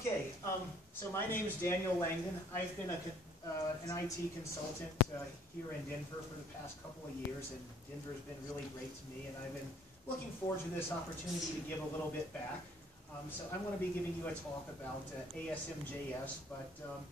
Okay, um, so my name is Daniel Langdon. I've been a, uh, an IT consultant uh, here in Denver for the past couple of years, and Denver's been really great to me, and I've been looking forward to this opportunity to give a little bit back. Um, so I'm going to be giving you a talk about uh, ASM.js, but um,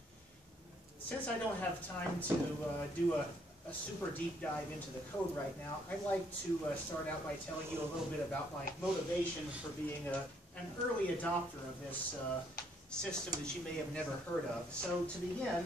since I don't have time to uh, do a, a, super deep dive into the code right now, I'd like to uh, start out by telling you a little bit about my motivation for being a, an early adopter of this uh, system that you may have never heard of. So to begin,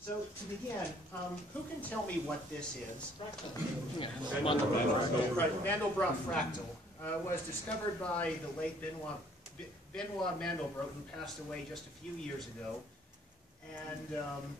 So to begin, um, who can tell me what this is? Mandelbrot fractal uh, was discovered by the late Benoit, Benoit Mandelbrot, who passed away just a few years ago. And um,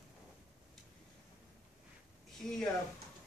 he uh,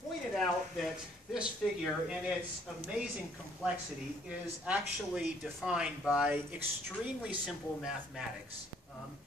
pointed out that this figure, in its amazing complexity, is actually defined by extremely simple mathematics. Um,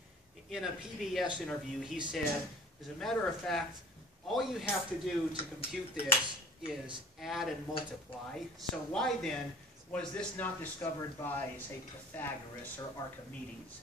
in a PBS interview, he said, as a matter of fact, all you have to do to compute this is add and multiply. So why then was this not discovered by, say, Pythagoras or Archimedes?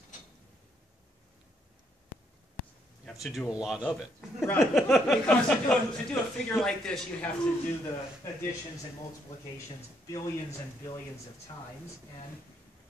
You have to do a lot of it. Right, because to do, a, to do a figure like this, you have to do the additions and multiplications billions and billions of times. And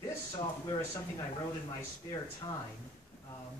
this software is something I wrote in my spare time. Um,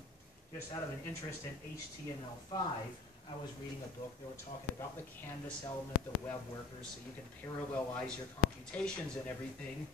just out of an interest in HTML5, I was reading a book. They were talking about the canvas element, the web workers, so you can parallelize your computations and everything.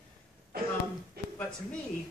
Um, but to me,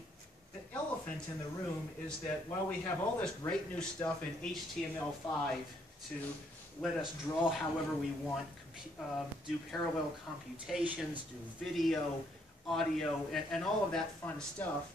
the elephant in the room is that while we have all this great new stuff in HTML5 to let us draw however we want, um, do parallel computations, do video, audio, and, and all of that fun stuff,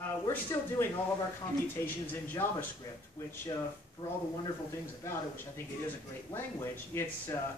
uh, we're still doing all of our computations in JavaScript, which uh, for all the wonderful things about it, which I think it is a great language, it's uh,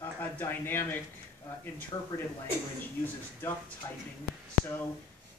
a, a, dynamic uh, interpreted language, uses duck typing. So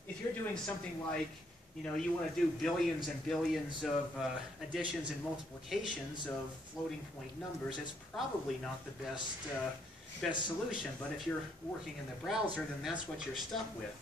if you're doing something like, you know, you want to do billions and billions of uh, additions and multiplications of floating point numbers, it's probably not the best, uh, best solution. But if you're working in the browser, then that's what you're stuck with.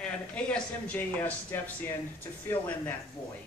And ASM.js steps in to fill in that void.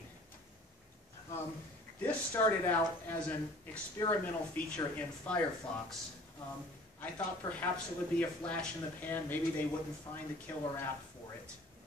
Um, this started out as an experimental feature in Firefox. Um, I thought perhaps it would be a flash in the pan. Maybe they wouldn't find a killer app.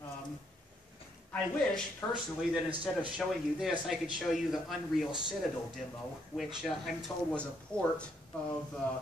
Um, I wish, personally, that instead of showing you this, I could show you the Unreal Citadel demo, which uh, I'm told was a port of uh,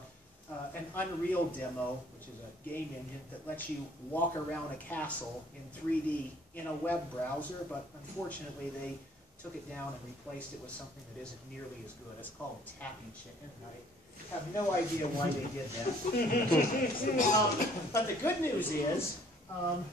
uh, an Unreal demo, which is a game engine that lets you walk around a castle in 3D in a web browser, but unfortunately they took it down and replaced it with something that isn't nearly as good. It's called Tappy Chicken, I have no idea why they did that. um, but the good news is, um,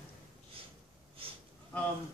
um,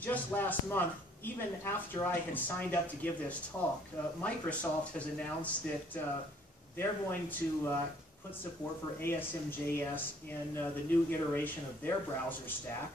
just last month, even after I had signed up to give this talk, uh, Microsoft has announced that uh, they're going to uh, put support for ASM.js in uh, the new iteration of their browser stack.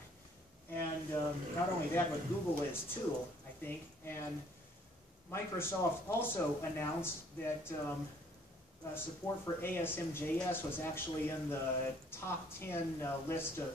And um, not only that, but Google is too, I think. And Microsoft also announced that um, uh, support for ASM.js was actually in the top 10 uh, list of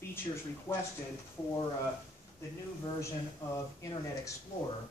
features requested for uh, the new version of Internet Explorer.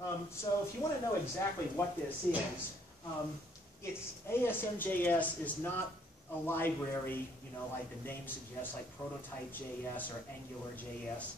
Um, so if you want to know exactly what this is, um, it's ASM.js is not a library, you know, like the name suggests, like Prototype.js or AngularJS.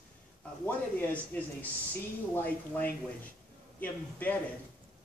Uh, what it is is a C-like language embedded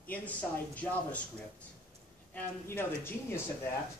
inside JavaScript. And you know, the genius of that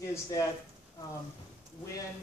is that um, when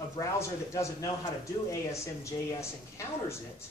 a browser that doesn't know how to do ASM.js encounters it,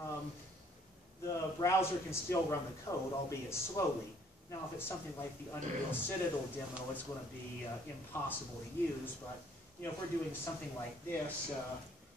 um, the browser can still run the code, albeit slowly. Now, if it's something like the Unreal Citadel demo, it's going to be uh, impossible to use. But you know, if we're doing something like this, uh,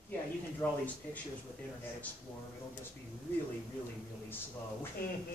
yeah, you can draw these pictures with Internet Explorer. It'll just be really, really, really slow.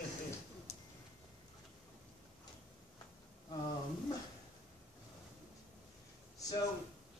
um, so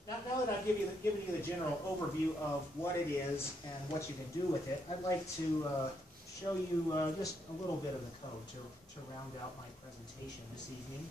now, now that I've given you, the, given you the general overview of what it is and what you can do with it, I'd like to uh, show you uh, just a little bit of the code to, to round out my presentation this evening.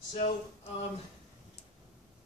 So, um,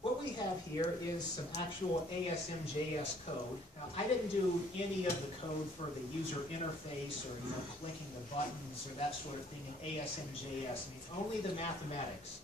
what we have here is some actual ASMJS code. Now, I didn't do any of the code for the user interface or, you know, clicking the buttons or that sort of thing in ASMJS. I mean, only the mathematics.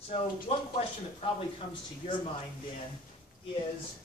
So one question that probably comes to your mind then is,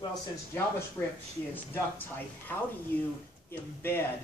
well, since JavaScript is duck type, how do you embed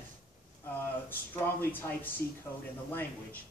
uh, strongly typed C code in the language?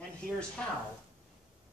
And here's how.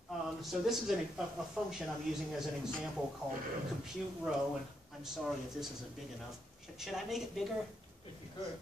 Um, so this is an, a, a function I'm using as an example called compute row, and I'm sorry if this isn't big enough. Should, should I make it bigger? If you could.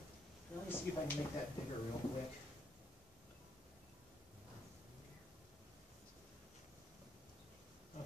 Let me see if I can make that bigger real quick.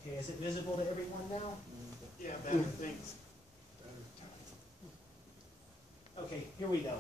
Okay, is it visible to everyone now? Yeah, better things. Okay, here we go.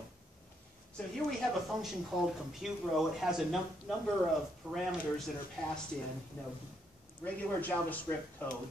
So here we have a function called compute row. It has a num number of parameters that are passed in, you know, regular JavaScript code.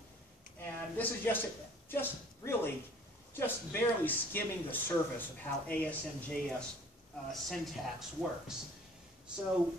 And this is just, just really, just barely skimming the surface of how ASMJS uh, syntax works. So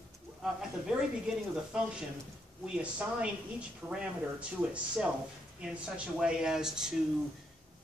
uh, at the very beginning of the function, we assign each parameter to itself in such a way as to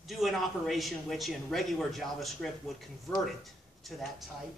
do an operation which in regular JavaScript would convert it to that type.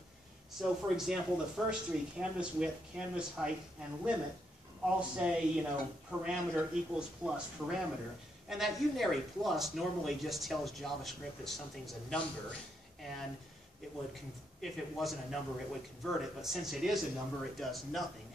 So for example, the first three, canvas width, canvas height, and limit, all say, you know, parameter equals plus parameter. And that unary plus normally just tells JavaScript that something's a number, and it would, if it wasn't a number, it would convert it, but since it is a number, it does nothing.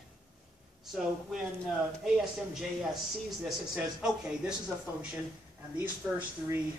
So when uh, ASMJS sees this, it says, okay, this is a function, and these first three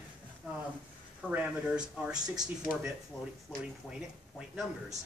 um, parameters are 64-bit floating, floating point, point numbers.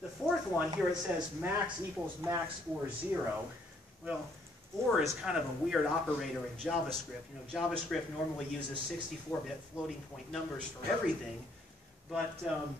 The fourth one here, it says max equals max or zero. Well, or is kind of a weird operator in JavaScript. You know, JavaScript normally uses 64-bit floating point numbers for everything, but um,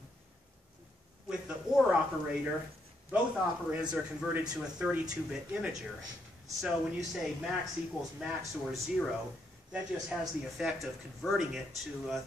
with the OR operator, both operands are converted to a 32-bit integer. So when you say max equals max or zero, that just has the effect of converting it to a,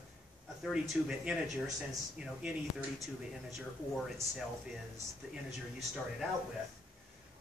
a 32-bit integer since, you know, any 32-bit integer or itself is the integer you started out with.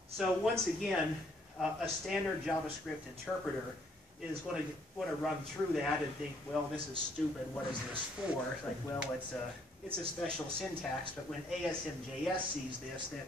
So once again, uh, a standard JavaScript interpreter is going to to run through that and think, well, this is stupid. What is this for? Like, well, it's a it's a special syntax. But when ASMJS sees this, then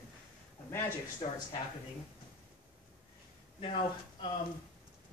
the magic starts happening. Now, um,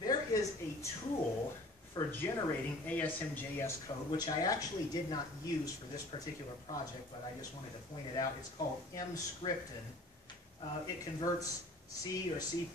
there is a tool for generating ASMJS code, which I actually did not use for this particular project, but I just wanted to point it out. It's called Emscripten. Uh, it converts C or C++,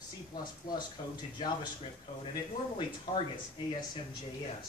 C++ code to JavaScript code, and it normally targets ASMJS. E-M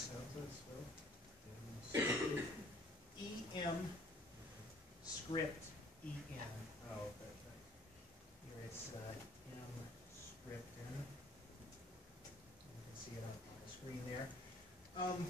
script E-N. Oh, okay, Here it's uh, Emscripten. You can see it on on the screen there. Um,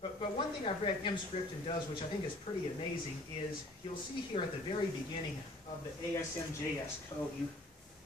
But, but one thing I've read Emscripten does, which I think is pretty amazing, is you'll see here at the very beginning of the ASMJS code, you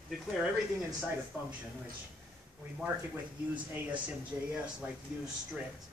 declare everything inside a function, which we mark it with use ASMJS, like use strict.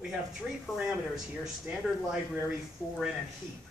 We have three parameters here, standard library, foreign, and heap.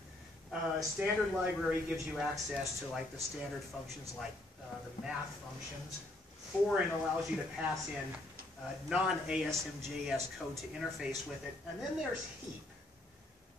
Uh, standard library gives you access to like the standard functions like uh, the math functions. Foreign allows you to pass in uh, non-ASMJS code to interface with it. And then there's heap,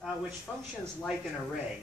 uh, which functions like an array.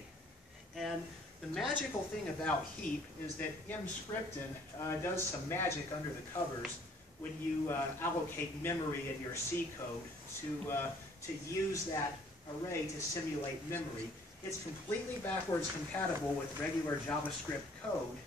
And the magical thing about heap is that Emscripten uh, does some magic under the covers when you uh, allocate memory in your C code to, uh, to use that array to simulate memory. It's completely backwards compatible with regular JavaScript code,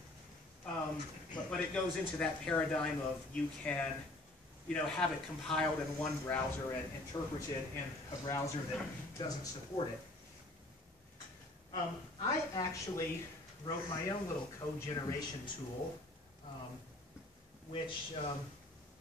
um, but, but it goes into that paradigm of you can you know, have it compiled in one browser and interpreted in a browser that doesn't support it. Um, I actually wrote my own little code generation tool, um, which, um,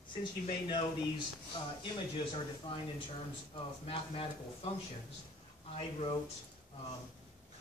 since you may know, these uh, images are defined in terms of mathematical functions. I wrote um,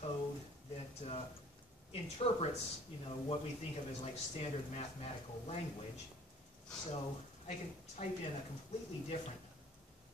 code that uh, interprets, you know, what we think of as like standard mathematical language. So I can type in a completely different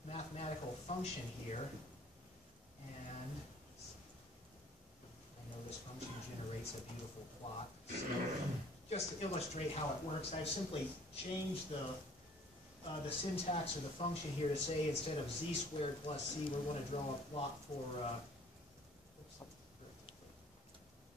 mathematical function here, and I know this function generates a beautiful plot. So just to illustrate how it works, I've simply changed the uh, the syntax of the function here to say instead of z squared plus c, we're gonna draw a plot for, uh,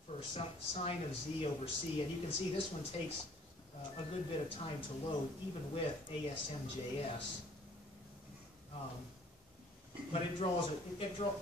for sine of z over c, and you can see this one takes uh, a good bit of time to load, even with ASMJS. Um, But it draws, it, it draw,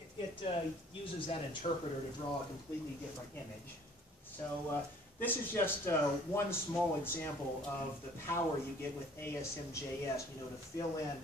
it, it uh, uses that interpreter to draw a completely different image. So, uh, this is just uh, one small example of the power you get with ASMJS, you know, to fill in,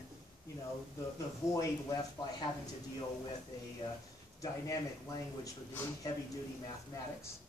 you know, the, the void left by having to deal with a uh, dynamic language for doing heavy-duty mathematics.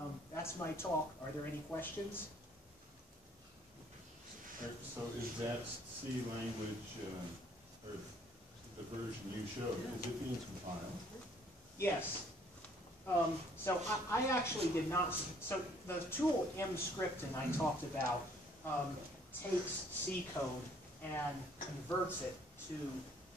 Um, That's my talk. Are there any questions? So is that C language, uh, or the version you showed, is it being compiled? Yes. Um, so I, I actually did not, so the tool Emscripten I talked about, um, takes C code and converts it to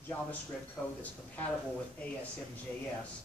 JavaScript code that's compatible with ASMJS.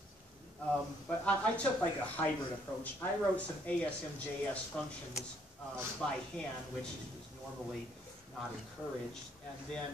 Um, but I, I took like a hybrid approach. I wrote some ASMJS functions, uh, by hand, which is normally not encouraged. And then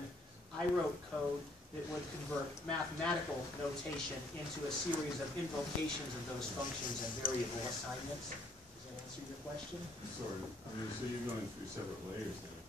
I wrote code that would convert mathematical notation into a series of invocations of those functions and variable assignments. Does that answer your question? Sort of, I mean, so you're going through separate layers there,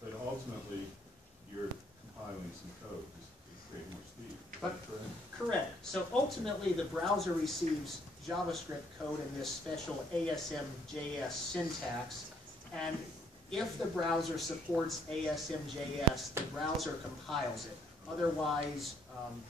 but ultimately, you're compiling some code to to create more speed. But- Correct. Correct. So ultimately, the browser receives JavaScript code in this special ASMJS syntax. And if the browser supports ASMJS, the browser compiles it. Otherwise, um,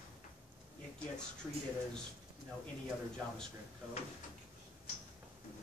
it gets treated as, you know, any other JavaScript code.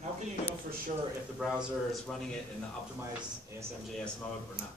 How can you know for sure if the browser is running it in the optimized ASMJS mode or not?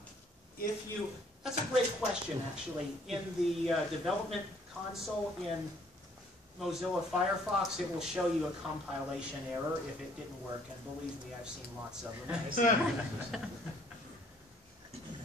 If you, that's a great question, actually. In the uh, development console in Mozilla Firefox, it will show you a compilation error if it didn't work, and believe me, I've seen lots of them.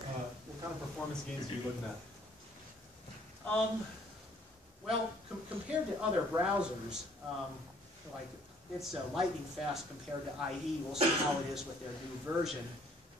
Uh, what kind of performance gains are you looking at? Um, well, com- compared to other browsers, um, like, it's uh, lightning fast compared to IE. We'll see how it is with their new version.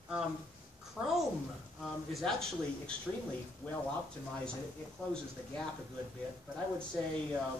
Um, Chrome um, is actually extremely well optimized. It, it closes the gap a good bit, but I would say, um,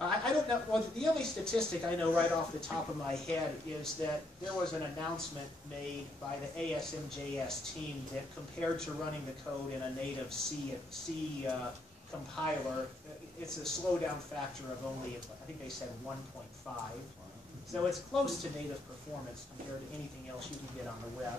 I, I don't know, well, the only statistic I know right off the top of my head is that there was an announcement made by the ASMJS team that compared to running the code in a native C, C uh, compiler, it's a slowdown factor of only, I think they said one point five. So it's close to native performance compared to anything else you can get on the web.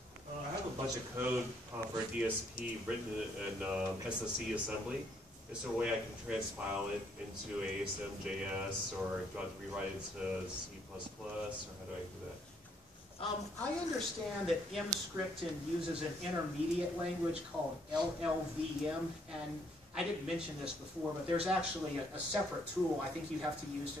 Uh, I have a bunch of code uh, for a DSP written in um, SSC assembly. Is there a way I can transpile it into ASM.js, or do I have to rewrite it to C++, or how do I do that? Um, I understand that Emscripten uses an intermediate language called LLVM, and I didn't mention this before, but there's actually a, a separate tool I think you have to use to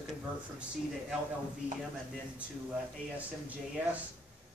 convert from C to LLVM and then to uh, ASMJS.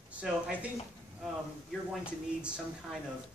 So I think um, you're going to need some kind of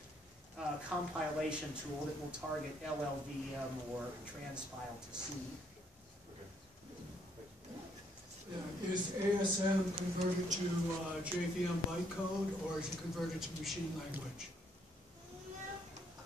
uh, compilation tool that will target LLVM or transpile to C. Yeah, Is ASM converted to uh, JVM bytecode, or is it converted to machine language?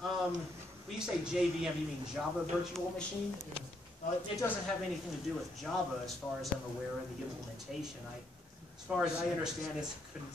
Um, when you say JVM, you mean Java Virtual Machine? Yeah. Uh, it, it doesn't have anything to do with Java as far as I'm aware of the implementation. I, as far as I understand, it's con,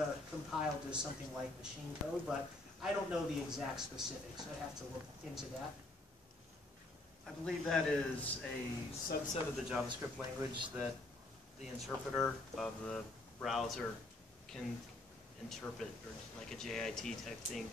uh, compiled to something like machine code, but I don't know the exact specifics. I'd have to look into that. I believe that is a subset of the JavaScript language that the interpreter of the browser can interpret, or like a JIT type thing,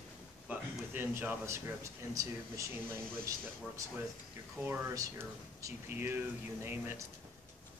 but within JavaScript into machine language that works with your cores, your GPU, you name it,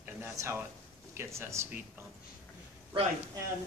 and that's how it gets that speed bump. Right, and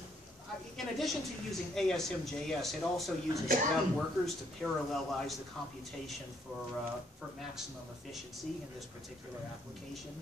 in addition to using ASMJS, it also uses web workers to parallelize the computation for, uh, for maximum efficiency in this particular application.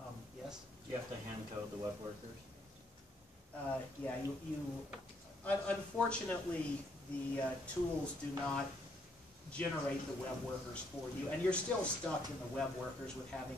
Um, yes? Do you have to hand code the web workers? Uh, yeah, you, you, un- unfortunately, the uh, tools do not generate the web workers for you, and you're still stuck in the web workers with having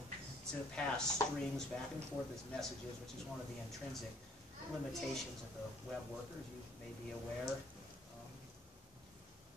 to pass strings back and forth as messages, which is one of the intrinsic limitations of the web workers, you may be aware. Um,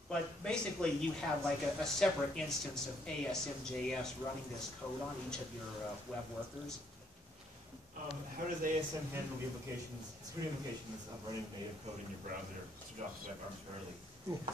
But basically, you have like a, a separate instance of ASMJS running this code on each of your uh, web workers. Um, how does ASM handle the implications, security implications of running native code in your browser to drop the web arbitrarily?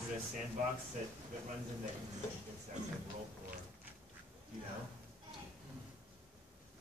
Is there a sandbox that, that runs in that can fix that type role, or, do you know?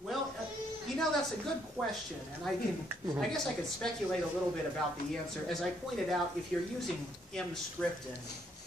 Well, uh, you know, that's a good question, and I can, I guess I could speculate a little bit about the answer. As I pointed out, if you're using Emscripten,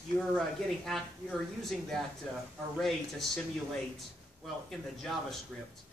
you're uh, getting, ac- you're using that uh, array to simulate, well, in the JavaScript,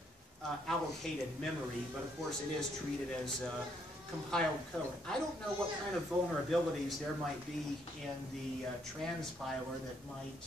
uh, allocated memory, but of course it is treated as uh, compiled code. I don't know what kind of vulnerabilities there might be in the uh, transpiler that might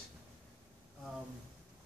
um,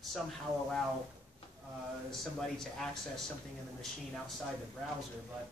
somehow allow uh, somebody to access something in the machine outside the browser, but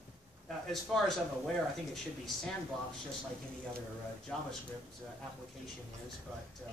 uh, as far as I'm aware, I think it should be sandbox, just like any other uh, JavaScript uh, application is, but uh,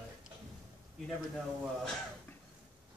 you never know,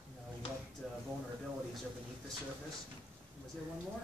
you know, what vulnerabilities are beneath the surface. Was there one more?